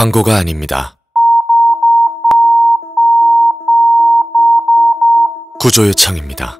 광고가 아닙니다. 구조 요청입니다.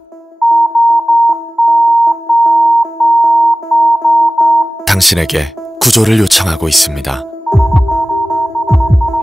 당신에게 구조를 요청하고 있습니다.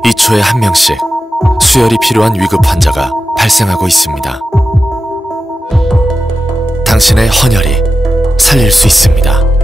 2초에 한 명씩 수혈이 필요한 위급 환자가 발생하고 있습니다. 당신의 헌혈이 살릴 수 있습니다.